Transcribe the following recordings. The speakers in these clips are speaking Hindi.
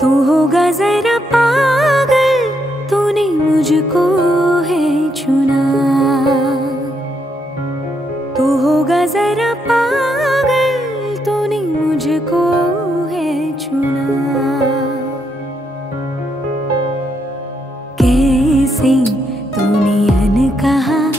तू होगा जरा पागल, तूने मुझको है चुना। तू होगा जरा पागल, तूने मुझको है चुना। कैसे तूने अन कहा,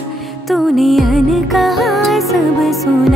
तूने अन कहा, सब सुना।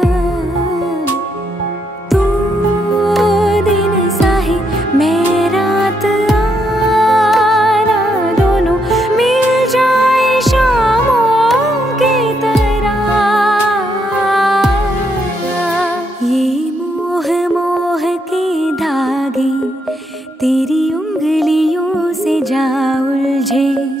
तेरी उंगलियों से जा उलझे।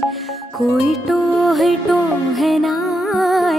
कोई टोह टोह ना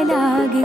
लागे।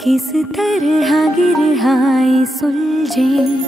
किस तरह गिर हाय सुलझे।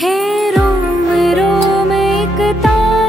है रोम रोम एक तारा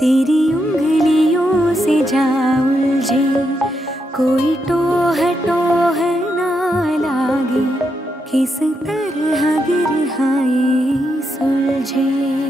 तेरी उंगलियों से जा उलझे। कोई टोह टोह ना लागे किस तरह गिर सुलझे।